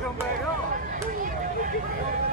come back on.